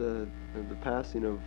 uh, the passing of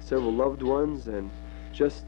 several loved ones and just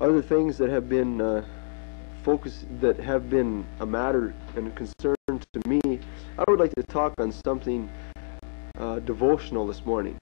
other things that have been uh, that have been a matter and a concern to me. I would like to talk on something uh, devotional this morning.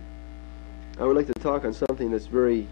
I would like to talk on something that's very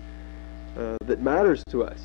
uh, that matters to us.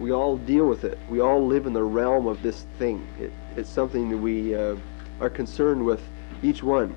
We all deal with it. We all live in the realm of this thing. It, it's something that we uh, are concerned with, each one.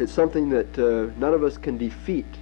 It's something that uh, none of us can defeat,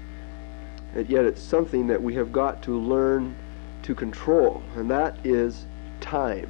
and yet it's something that we have got to learn to control, and that is time.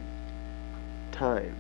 Time.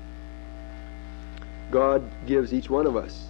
God gives each one of us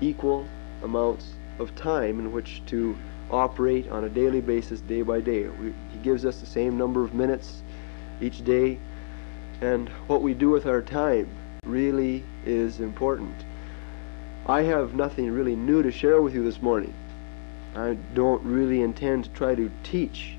equal amounts of time in which to operate on a daily basis, day by day. We, he gives us the same number of minutes each day, and what we do with our time really is important. I have nothing really new to share with you this morning. I don't really intend to try to teach.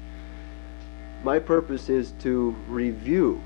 My purpose is to review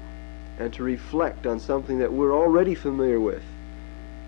and to reflect on something that we're already familiar with.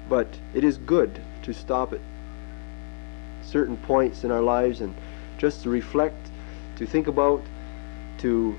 But it is good to stop at certain points in our lives and just to reflect, to think about, to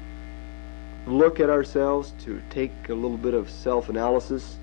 look at ourselves, to take a little bit of self analysis,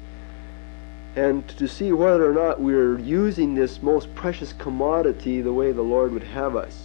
and to see whether or not we're using this most precious commodity the way the Lord would have us.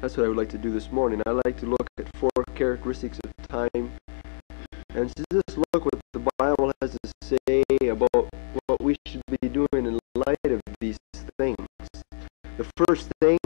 That's what I would like to do this morning. I'd like to look at four characteristics of time and just look what the Bible has to say about what we should be doing in light of these things. The first thing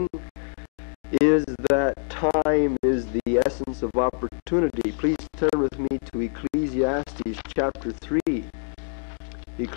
is that time is the essence of opportunity. Please turn with me to Ecclesiastes chapter 3.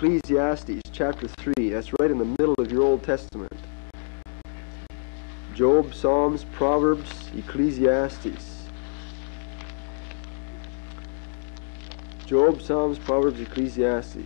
Ecclesiastes chapter 3. That's right in the middle of your Old Testament. Job, Psalms, Proverbs, Ecclesiastes. Job, Psalms, Proverbs, Ecclesiastes.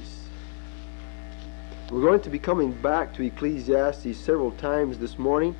We're going to be coming back to Ecclesiastes several times this morning,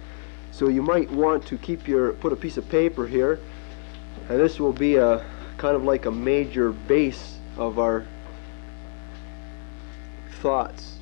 so you might want to keep your put a piece of paper here, and this will be a kind of like a major base of our thoughts.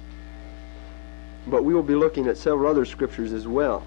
But we will be looking at several other scriptures as well.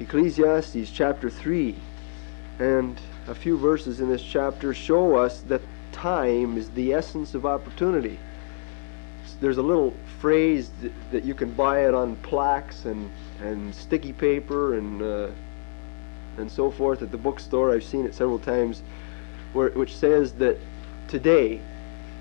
Ecclesiastes chapter 3 and a few verses in this chapter show us that time is the essence of opportunity. There's a little phrase that, that you can buy it on plaques and, and sticky paper and uh, and so forth at the bookstore. I've seen it several times, where, which says that today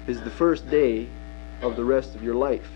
is the first day of the rest of your life.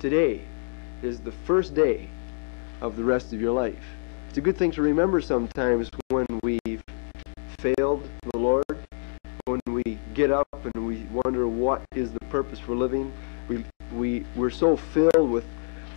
Today is the first day of the rest of your life. It's a good thing to remember sometimes when we've failed the Lord, when we get up and we wonder what is the purpose for living. We, we, we're so filled with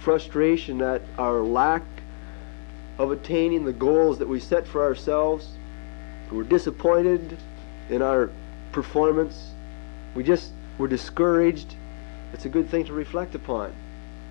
frustration at our lack of attaining the goals that we set for ourselves. We're disappointed in our performance. We just, we're discouraged. It's a good thing to reflect upon.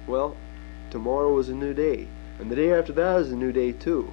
Well, tomorrow is a new day. And the day after that is a new day too.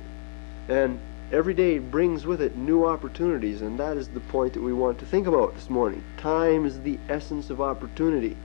And every day brings with it new opportunities, and that is the point that we want to think about this morning. Time is the essence of opportunity.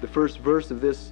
The first verse of this,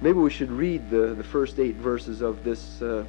maybe we should read the, the first eight verses of this. Uh,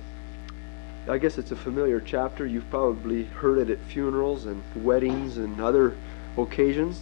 I guess it's a familiar chapter. You've probably heard it at funerals and weddings and other occasions.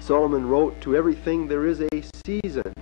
Solomon wrote, To everything there is a season,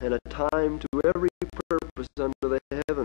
and a time to every purpose under the heaven,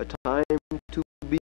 a time to be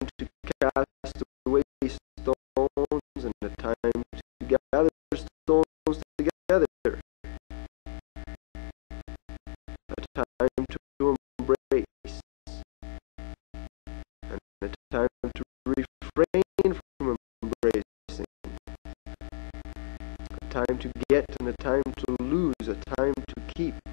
to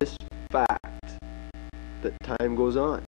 this fact that time goes on.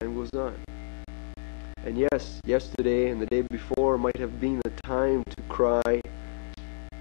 Time goes on. And yes, yesterday and the day before might have been a time to cry.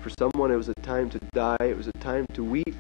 For someone, it was a time to die. It was a time to weep.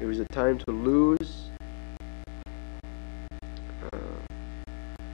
It was a time to lose. Uh,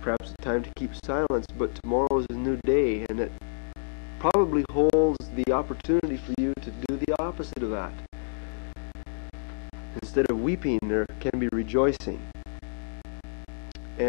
perhaps a time to keep silence. But tomorrow is a new day, and it probably holds the opportunity for you to do the opposite of that. Instead of weeping, there can be rejoicing.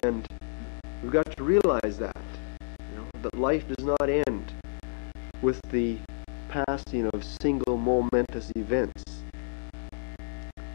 And We've got to realize that, you know, that life does not end with the passing of single momentous events.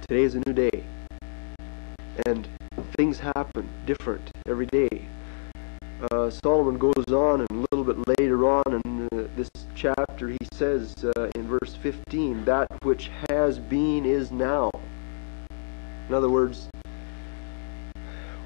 Today is a new day, and things happen different every day. Uh, Solomon goes on, and a little bit later on in uh, this chapter, he says uh, in verse 15, That which has been is now. In other words,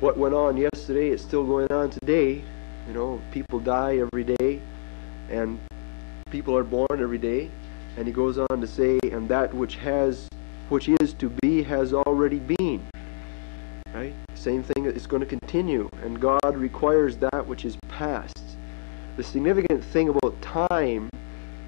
what went on yesterday is still going on today. You know, people die every day, and people are born every day. And he goes on to say, and that which has, which is to be, has already been. Right? Same thing is going to continue, and God requires that which is past. The significant thing about time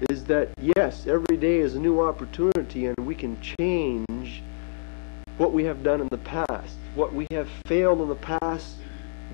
is that yes, every day is a new opportunity, and we can change what we have done in the past, what we have failed in the past,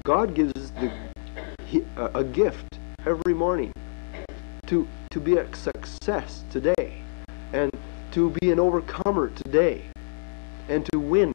God gives us the, a gift every morning to, to be a success today and to be an overcomer today and to win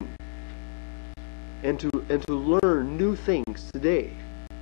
and to, and to learn new things today.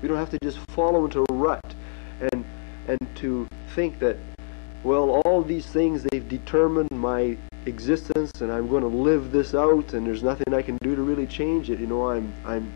We don't have to just follow into a rut and, and to think that, well, all these things, they've determined my existence and I'm going to live this out and there's nothing I can do to really change it. You know, I'm I'm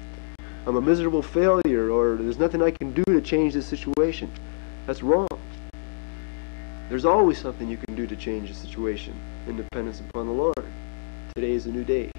I'm a miserable failure or there's nothing I can do to change this situation. That's wrong. There's always something you can do to change the situation in dependence upon the Lord. Today is a new day.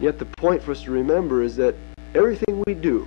Yet the point for us to remember is that everything we do,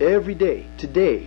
every day, today,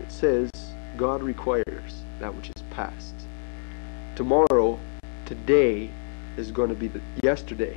it says God requires that which is past. Tomorrow today is going to be the yesterday.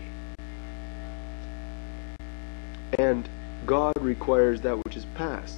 And God requires that which is past.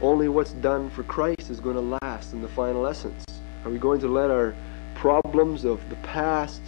Only what's done for Christ is going to last in the final essence. Are we going to let our problems of the past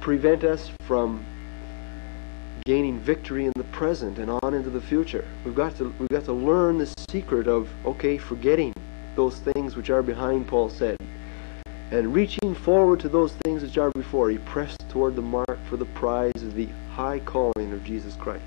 prevent us from gaining victory in the present and on into the future? We've got to we've got to learn the secret of okay, forgetting those things which are behind, Paul said, and reaching forward to those things which are before, he pressed toward the mark for the prize of the high calling of Jesus Christ.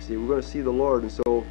See, we're going to see the Lord, and so,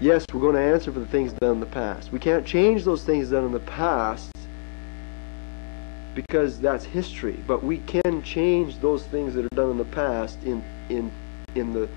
yes, we're going to answer for the things done in the past. We can't change those things done in the past because that's history, but we can change those things that are done in the past in in in the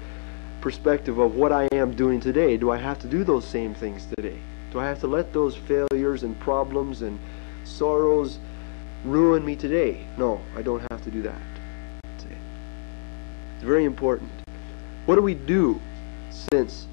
perspective of what I am doing today. Do I have to do those same things today? Do I have to let those failures and problems and sorrows ruin me today. No, I don't have to do that. It's very important. What do we do since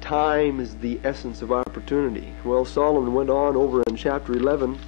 time is the essence of opportunity? Well, Solomon went on over in chapter 11,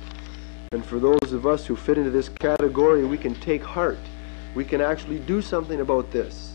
and for those of us who fit into this category, we can take heart. We can actually do something about this.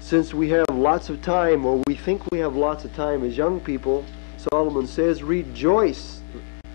Since we have lots of time, or we think we have lots of time as young people, Solomon says, Rejoice,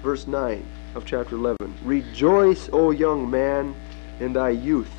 verse 9 of chapter 11. Rejoice, O young man, in thy youth,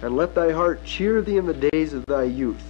and let thy heart cheer thee in the days of thy youth.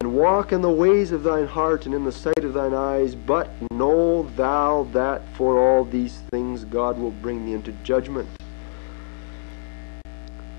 and walk in the ways of thine heart and in the sight of thine eyes. But know thou that for all these things God will bring thee into judgment.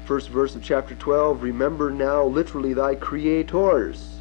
First verse of chapter 12 Remember now, literally, thy creators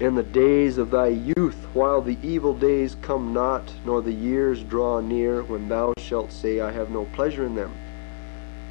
in the days of thy youth, while the evil days come not, nor the years draw near, when thou shalt say, I have no pleasure in them.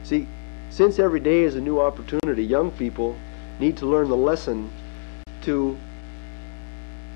See, since every day is a new opportunity, young people need to learn the lesson to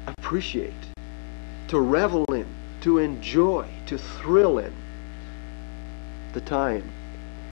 appreciate, to revel in, to enjoy, to thrill in the time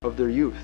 of their youth,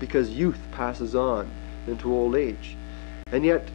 because youth passes on into old age. And yet,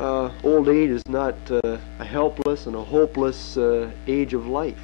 uh, old age is not uh, a helpless and a hopeless uh, age of life.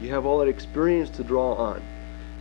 You have all that experience to draw on.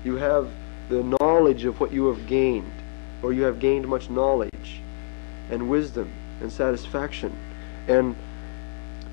You have the knowledge of what you have gained, or you have gained much knowledge and wisdom and satisfaction. And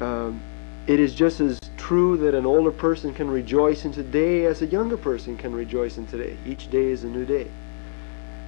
um, it is just as true that an older person can rejoice in today as a younger person can rejoice in today. Each day is a new day.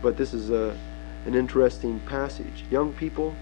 But this is a, an interesting passage. Young people,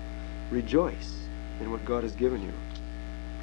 rejoice in what God has given you.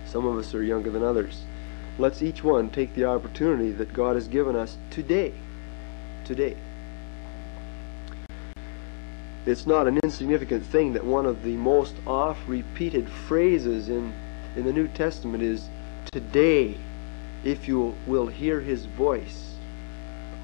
Some of us are younger than others. Let's each one take the opportunity that God has given us today. Today. It's not an insignificant thing that one of the most oft repeated phrases in, in the New Testament is, Today, if you will hear his voice,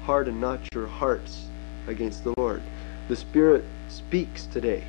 harden not your hearts against the Lord. The Spirit speaks today.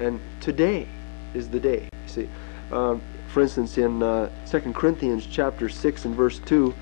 And today, is the day. See, um, for instance, in uh, 2 Corinthians chapter 6 and verse 2,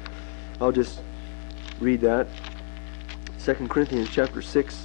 I'll just read that. 2 Corinthians chapter 6.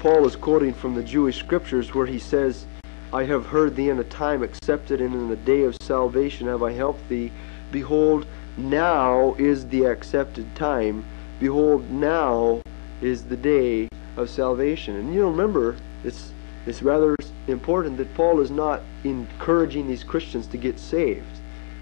Paul is quoting from the Jewish scriptures where he says, I have heard thee in a time accepted, and in the day of salvation have I helped thee. Behold, now is the accepted time. Behold, now is the day of salvation. And you know, remember, it's it's rather important that Paul is not encouraging these Christians to get saved.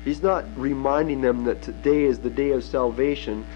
He's not reminding them that today is the day of salvation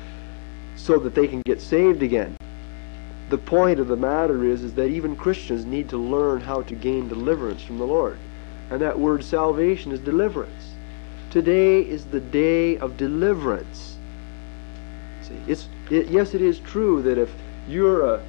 so that they can get saved again. The point of the matter is, is that even Christians need to learn how to gain deliverance from the Lord. And that word salvation is deliverance. Today is the day of deliverance. See, it's, it, yes, it is true that if you're a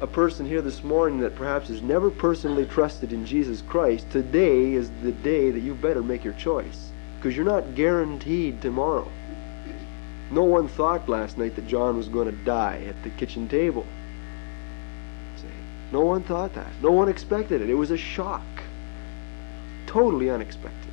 a person here this morning that perhaps has never personally trusted in Jesus Christ, today is the day that you better make your choice. Because you're not guaranteed tomorrow. No one thought last night that John was going to die at the kitchen table. See? No one thought that. No one expected it. It was a shock. Totally unexpected.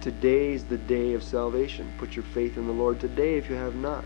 Today's the day of salvation. Put your faith in the Lord today if you have not.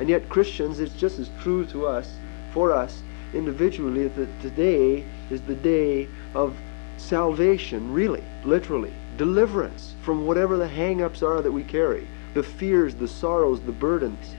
And yet, Christians, it's just as true to us, for us individually, that today is the day of salvation, really, literally, deliverance from whatever the hang ups are that we carry, the fears, the sorrows, the burdens,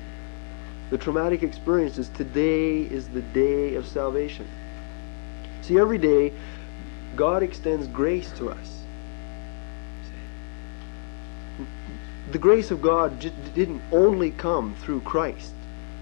the traumatic experiences. Today is the day of salvation. See, every day, God extends grace to us. The grace of God didn't only come through Christ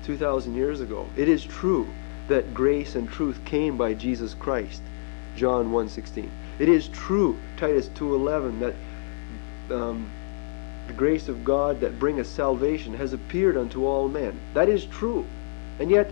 2,000 years ago. It is true that grace and truth came by Jesus Christ, John 1.16. It is true, Titus 2.11, that um, the grace of God that bringeth salvation has appeared unto all men. That is true. And yet,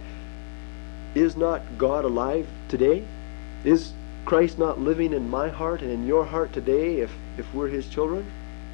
is not God alive today? Is Christ not living in my heart and in your heart today if, if we're his children?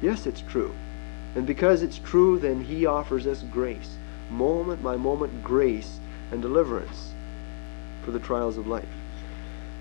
Yes, it's true. And because it's true, then he offers us grace, moment by moment grace and deliverance for the trials of life.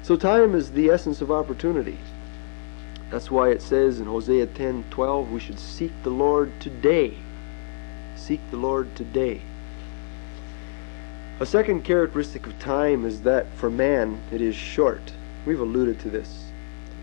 So time is the essence of opportunity. That's why it says in Hosea 10:12 we should seek the Lord today. Seek the Lord today. A second characteristic of time is that for man it is short. We've alluded to this.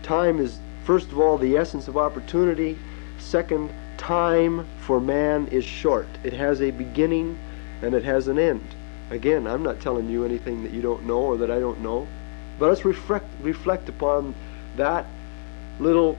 Time is first of all the essence of opportunity, second time for man is short. It has a beginning and it has an end. Again, I'm not telling you anything that you don't know or that I don't know. But let's reflect, reflect upon that little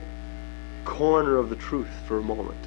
corner of the truth for a moment.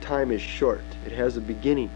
Time is short. It has a beginning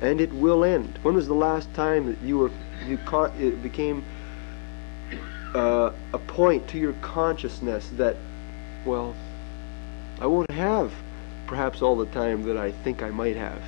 and it will end. When was the last time that you were you caught, it became uh, a point to your consciousness that, well, I won't have perhaps all the time that I think I might have.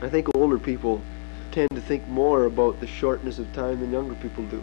I think older people tend to think more about the shortness of time than younger people do.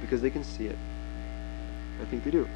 Because they can see it. I think they do.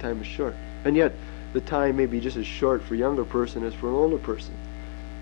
Time is short. And yet, the time may be just as short for a younger person as for an older person.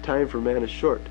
Time for man is short.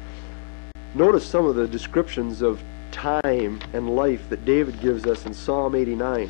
Notice some of the descriptions of time and life that David gives us in Psalm 89.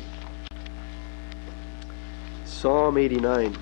Psalm 89.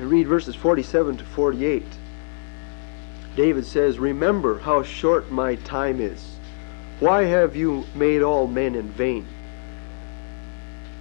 read verses 47 to 48. David says, Remember how short my time is. Why have you made all men in vain?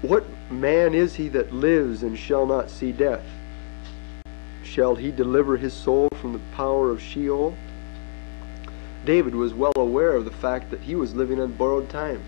What man is he that lives and shall not see death? Shall he deliver his soul from the power of Sheol? David was well aware of the fact that he was living on borrowed time.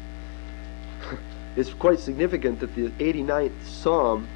it's quite significant that the 89th Psalm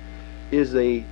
is a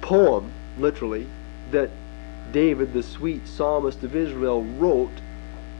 poem, literally, that David, the sweet psalmist of Israel, wrote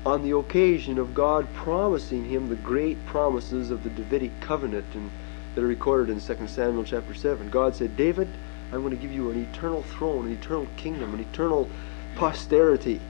on the occasion of God promising him the great promises of the Davidic covenant and that are recorded in 2 Samuel chapter 7. God said, David, I'm going to give you an eternal throne, an eternal kingdom, an eternal posterity.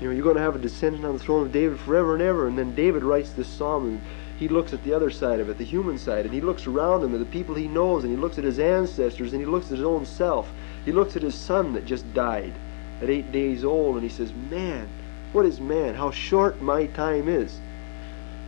You know, you're going to have a descendant on the throne of David forever and ever. And then David writes this psalm and he looks at the other side of it, the human side, and he looks around him at the people he knows, and he looks at his ancestors, and he looks at his own self. He looks at his son that just died at eight days old, and he says, Man, what is man? How short my time is.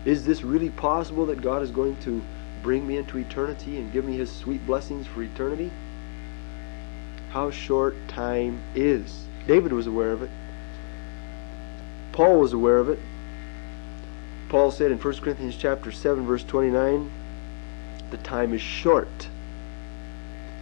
Is this really possible that God is going to bring me into eternity and give me his sweet blessings for eternity? How short time is. David was aware of it. Paul was aware of it. Paul said in 1 Corinthians chapter 7 verse 29, the time is short.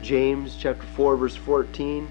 James chapter 4 verse 14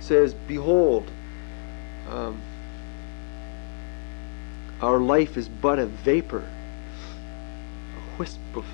says, Behold, um, our life is but a vapor, a wisp of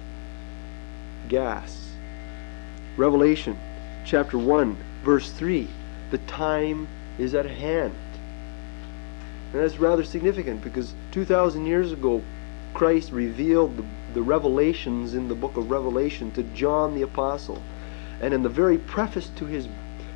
gas. Revelation chapter 1 verse 3, the time is at hand. And that's rather significant because 2,000 years ago, Christ revealed the, the revelations in the book of Revelation to John the Apostle. And in the very preface to his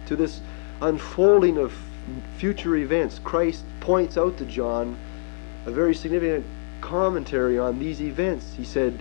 to this unfolding of future events, Christ points out to John a very significant commentary on these events. He said,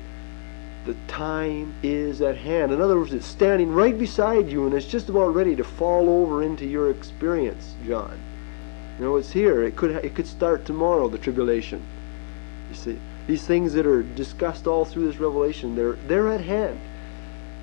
The time is at hand. In other words, it's standing right beside you and it's just about ready to fall over into your experience, John. You know, it's here. It could it could start tomorrow. The tribulation. You see, these things that are discussed all through this revelation, they're they're at hand.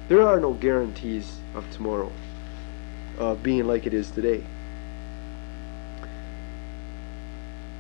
There are no guarantees of tomorrow uh, being like it is today.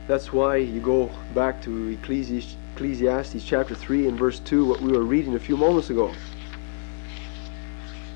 That's why you go back to Ecclesiastes, Ecclesiastes chapter 3 and verse 2, what we were reading a few moments ago.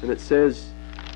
And it says,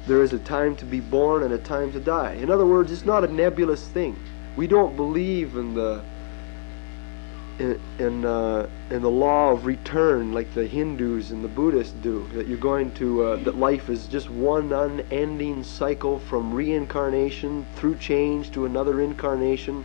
there is a time to be born and a time to die. In other words, it's not a nebulous thing. We don't believe in the in in, uh, in the law of return like the Hindus and the Buddhists do. That you're going to uh, that life is just one unending cycle from reincarnation through change to another incarnation.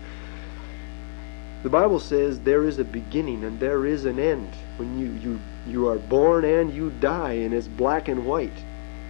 The Bible says there is a beginning and there is an end. When you you you are born and you die, and it's black and white.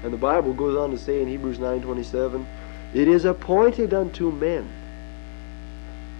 And the Bible goes on to say in Hebrews 9:27, "It is appointed unto men."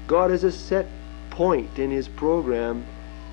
God has a set point in his program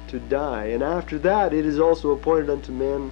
to die, and after that it is also appointed unto men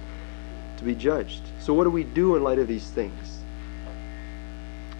to be judged. So what do we do in light of these things?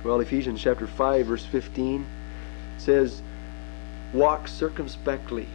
Well, Ephesians chapter 5 verse 15 says, "Walk circumspectly,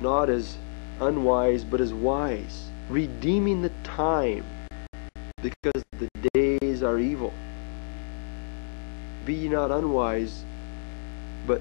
not as unwise, but as wise, redeeming the time." because the days are evil. Be ye not unwise, but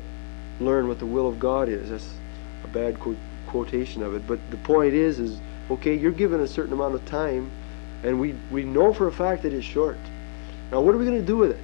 learn what the will of God is. That's a bad quotation of it. But the point is, is okay, you're given a certain amount of time, and we, we know for a fact that it's short. Now, what are we going to do with it?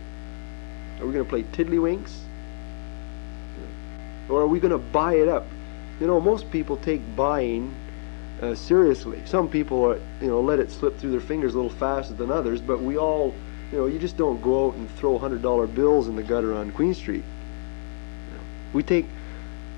Are we going to play tiddlywinks? Or are we going to buy it up? You know, most people take buying uh, seriously. Some people, are, you know, let it slip through their fingers a little faster than others, but we all, you know, you just don't go out and throw $100 bills in the gutter on Queen Street. We take,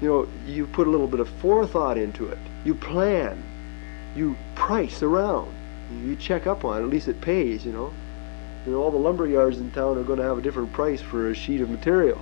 you know, you put a little bit of forethought into it. You plan. You price around. You check up on it. At least it pays, you know. You know, all the lumber yards in town are going to have a different price for a sheet of material.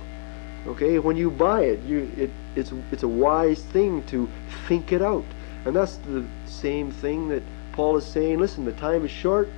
Okay, when you buy it, you it it's it's a wise thing to think it out. And that's the same thing that Paul is saying. Listen, the time is short.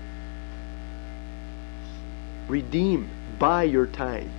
Redeem, buy your time.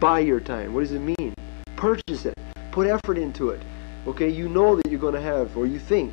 Buy your time. What does it mean? Purchase it. Put effort into it. Okay, you know that you're going to have, or you think,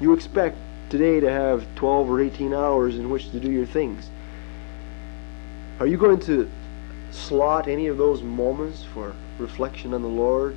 you expect today to have 12 or 18 hours in which to do your things. Are you going to slot any of those moments for reflection on the Lord?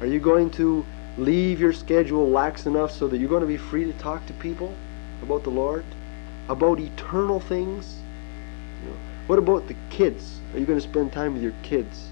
Are you going to leave your schedule lax enough so that you're going to be free to talk to people about the Lord, about eternal things. You know, what about the kids? Are you going to spend time with your kids?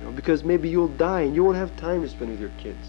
You know, because maybe you'll die and you won't have time to spend with your kids.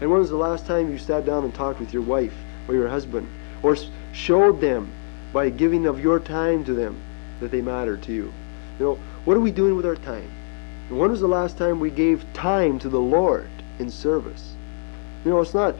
And when was the last time you sat down and talked with your wife or your husband, or showed them by giving of your time to them that they matter to you? You know, what are we doing with our time? When was the last time we gave time to the Lord? in service. You know, it's not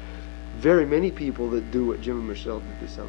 very many people that do what Jim and Michelle did this summer.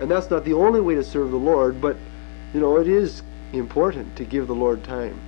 And that's not the only way to serve the Lord, but, you know, it is important to give the Lord time.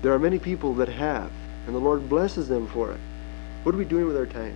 There are many people that have, and the Lord blesses them for it. What are we doing with our time?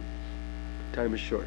Time is short.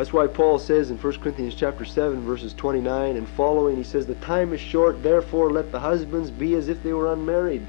That's why Paul says in 1 Corinthians chapter 7 verses 29 and following he says the time is short therefore let the husbands be as if they were unmarried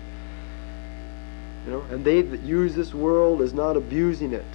you know, and they that use this world is not abusing it.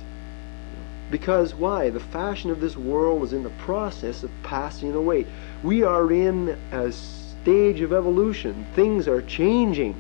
Because why? The fashion of this world is in the process of passing away. We are in a stage of evolution. Things are changing.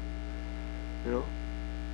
You know,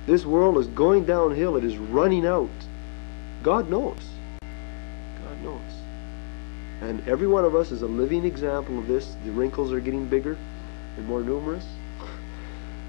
this world is going downhill. It is running out. God knows. And every one of us is a living example of this. The wrinkles are getting bigger and more numerous.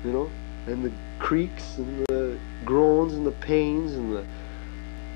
You know, and the creaks and the groans and the pains and the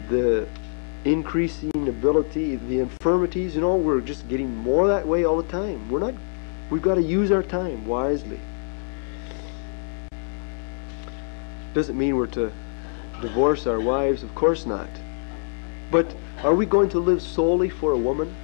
the increasing ability, the infirmities, you know, we're just getting more that way all the time. We're not we've got to use our time wisely. Doesn't mean we're to divorce our wives, of course not. But are we going to live solely for a woman?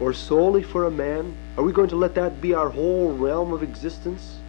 Or solely for a man? Are we going to let that be our whole realm of existence?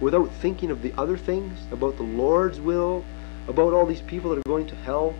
without thinking of the other things, about the Lord's will, about all these people that are going to hell.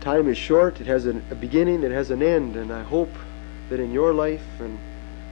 Time is short, it has a beginning, it has an end, and I hope that in your life, and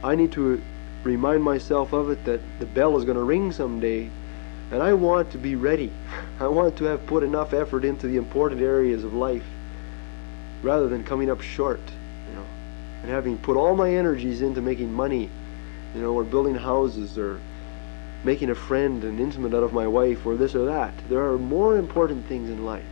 I need to remind myself of it, that the bell is going to ring someday, and I want to be ready. I want to have put enough effort into the important areas of life rather than coming up short, you know, and having put all my energies into making money you know, or building houses or making a friend and intimate out of my wife or this or that. There are more important things in life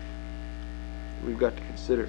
we've got to consider.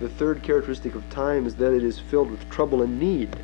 The third characteristic of time is that it is filled with trouble and need,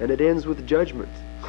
and it ends with judgment.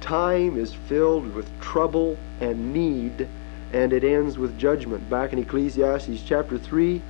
time is filled with trouble and need, and it ends with judgment. Back in Ecclesiastes chapter 3,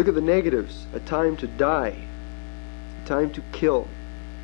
Look at the negatives. A time to die, a time to kill,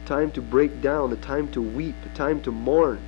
a time to break down, a time to weep, a time to mourn,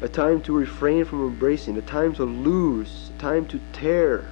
a time to refrain from embracing, a time to lose, a time to tear,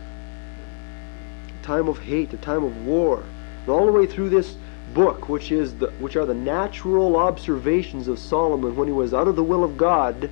a time of hate, a time of war. And all the way through this book, which is the which are the natural observations of Solomon when he was out of the will of God.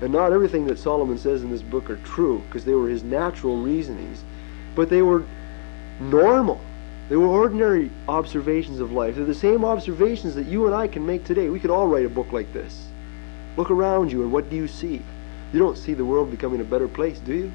And not everything that Solomon says in this book are true, because they were his natural reasonings but they were normal. They were ordinary observations of life. They're the same observations that you and I can make today. We could all write a book like this. Look around you and what do you see? You don't see the world becoming a better place, do you?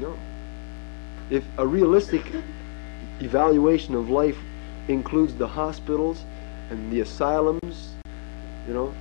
No. If a realistic evaluation of life includes the hospitals and the asylums, you know,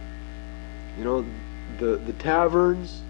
you know, the the taverns,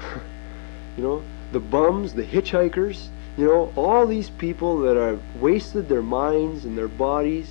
you know, the bums, the hitchhikers, you know, all these people that are wasted their minds and their bodies,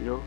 you know,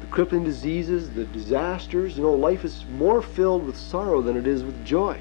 the crippling diseases, the disasters, you know, life is more filled with sorrow than it is with joy.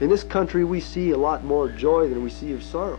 In this country, we see a lot more joy than we see of sorrow.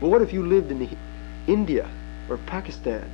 But what if you lived in India or Pakistan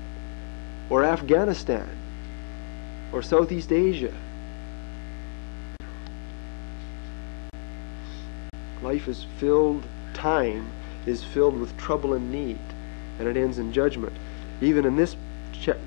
or Afghanistan or Southeast Asia? Life is filled, time is filled with trouble and need, and it ends in judgment. Even in this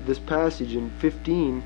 this passage in 15,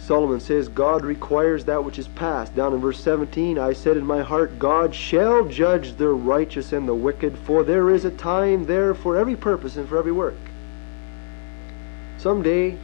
Solomon says, God requires that which is past. Down in verse 17, I said in my heart, God shall judge the righteous and the wicked, for there is a time there for every purpose and for every work. Someday,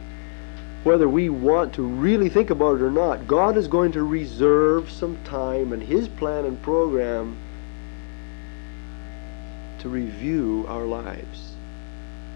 whether we want to really think about it or not, God is going to reserve some time in His plan and program to review our lives,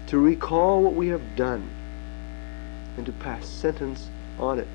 to recall what we have done, and to pass sentence on it.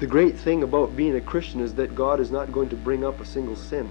The great thing about being a Christian is that God is not going to bring up a single sin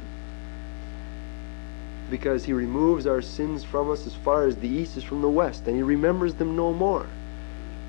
because he removes our sins from us as far as the east is from the west and he remembers them no more.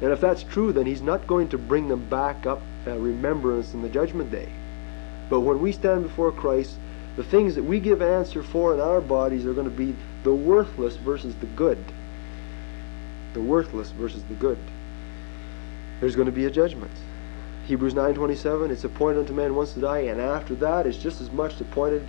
And if that's true, then he's not going to bring them back up uh, remembrance in the judgment day. But when we stand before Christ, the things that we give answer for in our bodies are going to be the worthless versus the good. The worthless versus the good. There's going to be a judgment. Hebrews 9:27 it's appointed unto man once to die and after that it's just as much appointed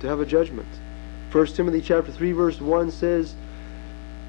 to have a judgment. 1 Timothy chapter 3 verse 1 says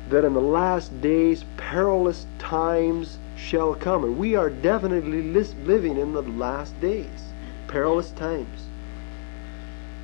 that in the last days perilous times shall come and we are definitely living in the last days. Perilous times.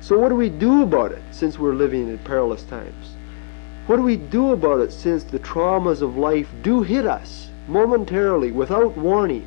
So what do we do about it since we're living in perilous times? What do we do about it since the traumas of life do hit us momentarily without warning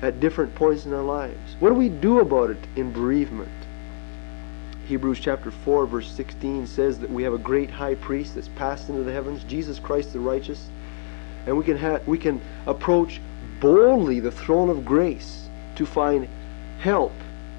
at different points in our lives? What do we do about it in bereavement? Hebrews chapter 4 verse 16 says that we have a great high priest that's passed into the heavens, Jesus Christ the righteous, and we can ha- we can approach boldly the throne of grace to find help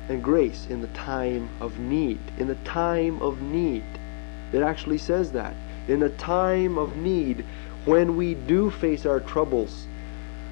and grace in the time of need. In the time of need. It actually says that. In the time of need, when we do face our troubles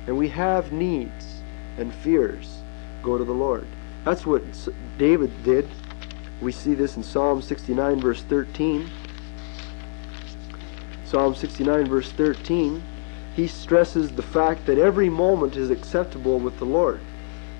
and we have needs and fears, go to the Lord. That's what David did. We see this in Psalm 69, verse 13. Psalm 69, verse 13. He stresses the fact that every moment is acceptable with the Lord.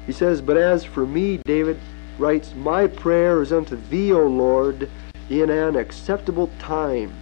He says, But as for me, David writes, My prayer is unto thee, O Lord, in an acceptable time.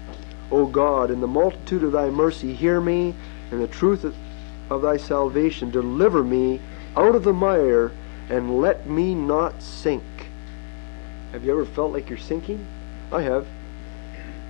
O God, in the multitude of thy mercy, hear me, in the truth of thy salvation, deliver me out of the mire, and let me not sink. Have you ever felt like you're sinking? I have.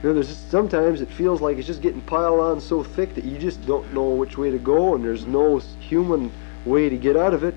You know, there's sometimes it feels like it's just getting piled on so thick that you just don't know which way to go, and there's no human way to get out of it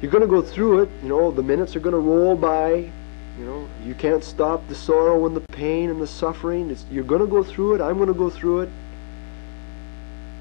you're going to go through it. You know, the minutes are going to roll by. You know, you can't stop the sorrow and the pain and the suffering. It's, you're going to go through it. I'm going to go through it.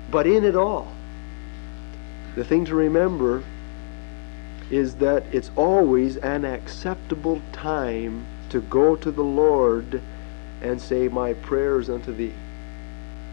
But in it all, the thing to remember is that it's always an acceptable time to go to the Lord and say, My prayers unto thee.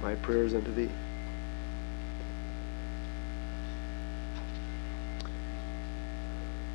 My prayers unto thee.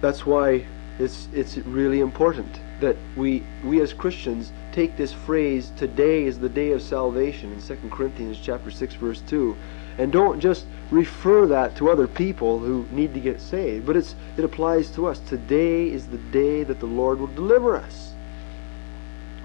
That's why it's, it's really important that we, we as Christians take this phrase, today is the day of salvation, in 2 Corinthians chapter 6, verse 2, and don't just refer that to other people who need to get saved, but it's, it applies to us. Today is the day that the Lord will deliver us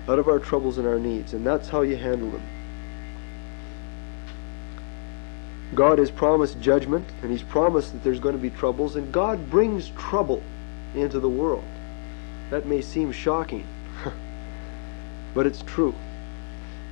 out of our troubles and our needs, and that's how you handle them. God has promised judgment, and He's promised that there's going to be troubles, and God brings trouble into the world. That may seem shocking, but it's true.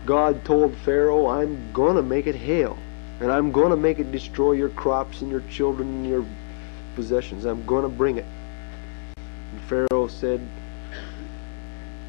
God told Pharaoh, I'm going to make it hail, and I'm going to make it destroy your crops and your children and your possessions. I'm going to bring it. And Pharaoh said,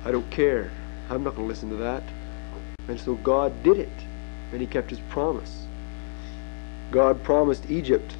I don't care. I'm not going to listen to that. And so God did it, and He kept His promise. God promised Egypt.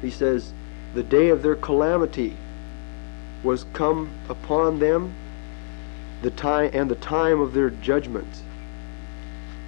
He says, the day of their calamity was come upon them, the time and the time of their judgment.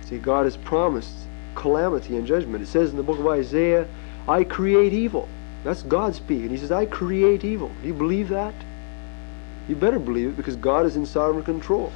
See, God has promised calamity and judgment. It says in the book of Isaiah, I create evil. That's God speaking. He says, I create evil. Do you believe that? You better believe it because God is in sovereign control.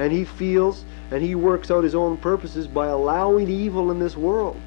And He feels and He works out His own purposes by allowing evil in this world.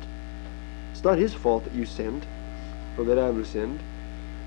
It's not His fault that you sinned or that Adam sinned,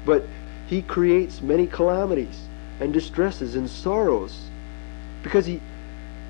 but He creates many calamities and distresses and sorrows because He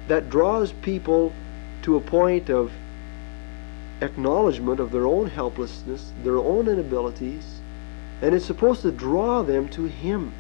that draws people to a point of acknowledgement of their own helplessness, their own inabilities, and it's supposed to draw them to Him,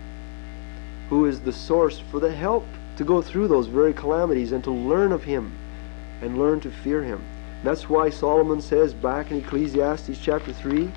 who is the source for the help to go through those very calamities and to learn of Him and learn to fear Him. That's why Solomon says back in Ecclesiastes chapter 3,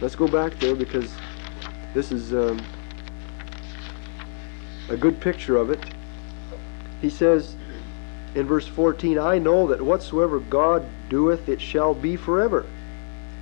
let's go back there because this is um, a good picture of it. He says, in verse 14, I know that whatsoever God doeth, it shall be forever.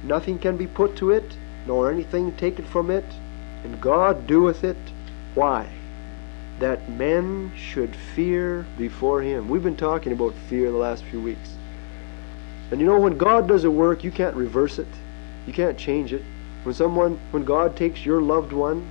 Nothing can be put to it, nor anything taken from it. And God doeth it. Why? That men should fear before Him. We've been talking about fear the last few weeks. And you know, when God does a work, you can't reverse it. You can't change it. When someone, when God takes your loved one,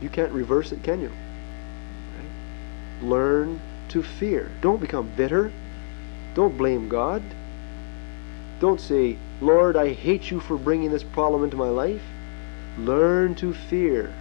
you can't reverse it, can you? Right? Learn to fear. Don't become bitter. Don't blame God. Don't say, Lord, I hate you for bringing this problem into my life. Learn to fear.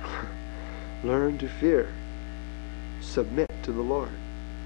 Learn to fear. Submit to the Lord.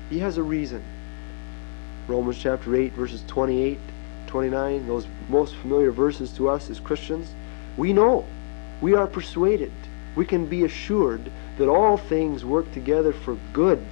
He has a reason. Romans chapter 8, verses 28, 29, those most familiar verses to us as Christians. We know, we are persuaded, we can be assured that all things work together for good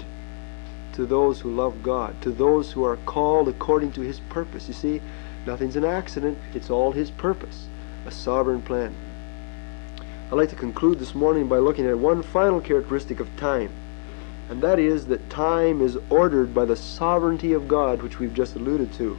to those who love God, to those who are called according to His purpose. You see, nothing's an accident, it's all His purpose, a sovereign plan. I'd like to conclude this morning by looking at one final characteristic of time, and that is that time is ordered by the sovereignty of God, which we've just alluded to.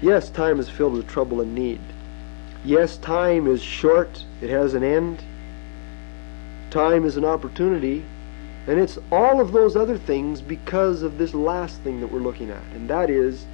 Yes, time is filled with trouble and need. Yes, time is short, it has an end. Time is an opportunity, and it's all of those other things because of this last thing that we're looking at, and that is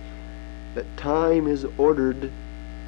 that time is ordered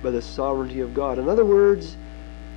by the sovereignty of God. In other words,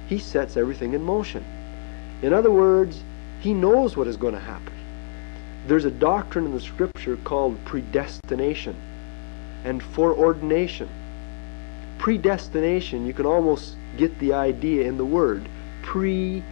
He sets everything in motion. In other words, He knows what is going to happen. There's a doctrine in the Scripture called predestination and foreordination. Predestination, you can almost get the idea in the word predestining.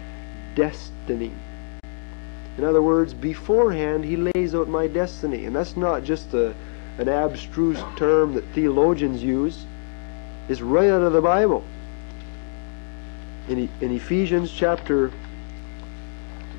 In other words, beforehand he lays out my destiny. And that's not just a, an abstruse term that theologians use. It's right out of the Bible. In, in Ephesians chapter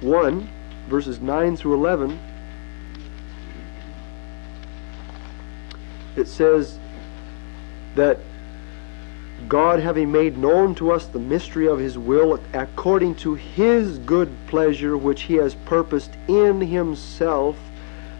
1, verses 9 through 11, it says that God having made known to us the mystery of his will according to his good pleasure which he has purposed in himself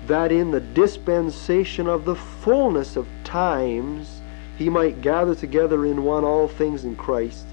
that in the dispensation of the fullness of times he might gather together in one all things in Christ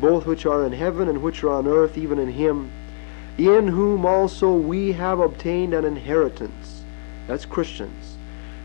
both which are in heaven and which are on earth even in him in whom also we have obtained an inheritance. That's Christians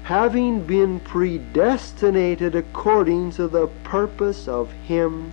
having been predestinated according to the purpose of Him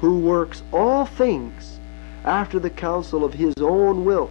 who works all things after the counsel of His own will.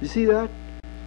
You see that?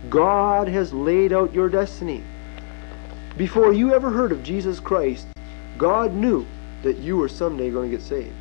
God has laid out your destiny. Before you ever heard of Jesus Christ, God knew that you were someday going to get saved.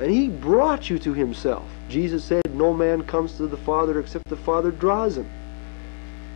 And He brought you to Himself. Jesus said, No man comes to the Father except the Father draws him.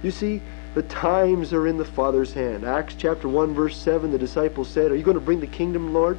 You see, the times are in the Father's hand. Acts chapter 1, verse 7, the disciples said, Are you going to bring the kingdom, Lord?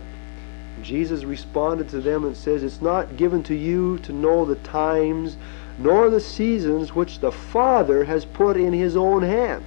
Jesus responded to them and says, It's not given to you to know the times nor the seasons which the Father has put in His own hand.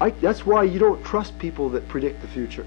I, that's why you don't trust people that predict the future.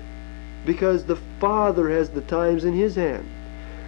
Because the Father has the times in His hand.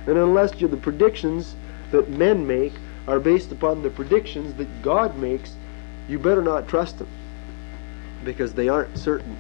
And unless the predictions that men make are based upon the predictions that God makes, you better not trust them because they aren't certain.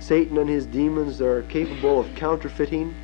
Satan and his demons are capable of counterfeiting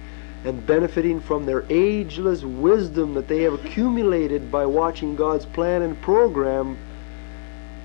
and benefiting from their ageless wisdom that they have accumulated by watching God's plan and program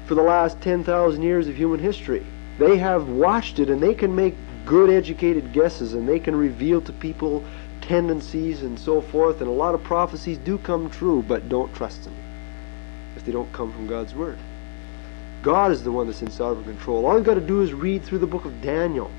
for the last 10,000 years of human history. They have watched it and they can make good educated guesses and they can reveal to people tendencies and so forth. And a lot of prophecies do come true, but don't trust them they don't come from God's Word. God is the one that's in sovereign control. All you've got to do is read through the book of Daniel.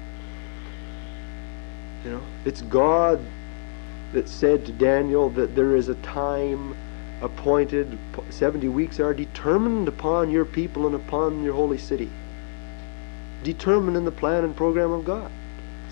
You know, it's God that said to Daniel that there is a time appointed, 70 weeks are determined upon your people and upon your holy city. Determined in the plan and program of God.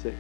See?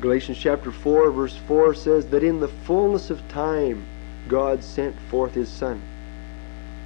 Galatians chapter 4, verse 4 says that in the fullness of time God sent forth his Son.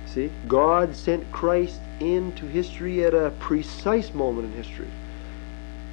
See? God sent Christ into history at a precise moment in history.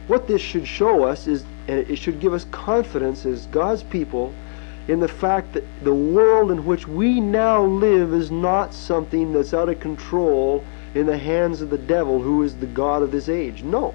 What this should show us is, and it should give us confidence as God's people in the fact that the world in which we now live is not something that's out of control in the hands of the devil who is the God of this age. No.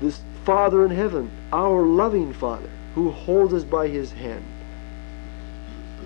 This Father in heaven, our loving Father, who holds us by his hand,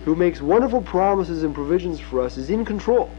who makes wonderful promises and provisions for us, is in control.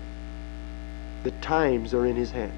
The times are in his hand.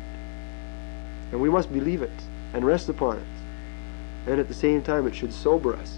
And we must believe it and rest upon it. And at the same time, it should sober us.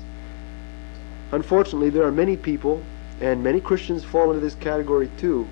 Unfortunately, there are many people, and many Christians fall into this category too,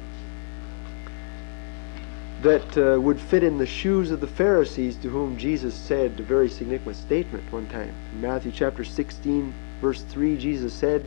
that uh, would fit in the shoes of the Pharisees to whom Jesus said a very significant statement one time. In Matthew chapter 16, verse 3, Jesus said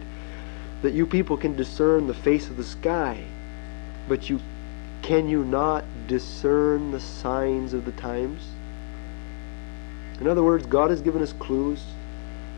that you people can discern the face of the sky, but you can you not discern the signs of the times? In other words, God has given us clues.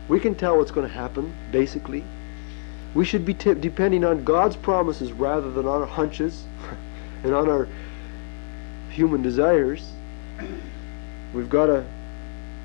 We can tell what's going to happen, basically. We should be depending on God's promises rather than on our hunches and on our human desires. We've got to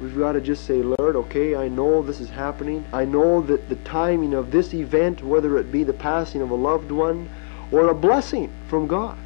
we've got to just say, Lord, okay, I know this is happening. I know that the timing of this event, whether it be the passing of a loved one or a blessing from God,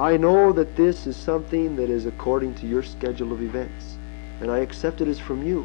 I know that this is something that is according to your schedule of events and I accept it as from you.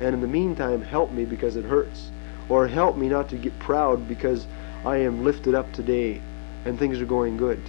And in the meantime, help me because it hurts. Or help me not to get proud because I am lifted up today and things are going good.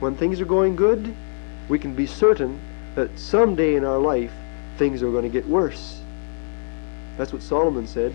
When things are going good, we can be certain that someday in our life things are going to get worse. That's what Solomon said.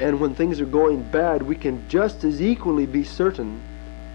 And when things are going bad, we can just as equally be certain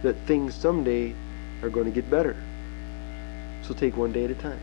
that things someday are going to get better. So take one day at a time.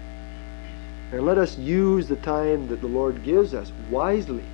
And let us use the time that the Lord gives us wisely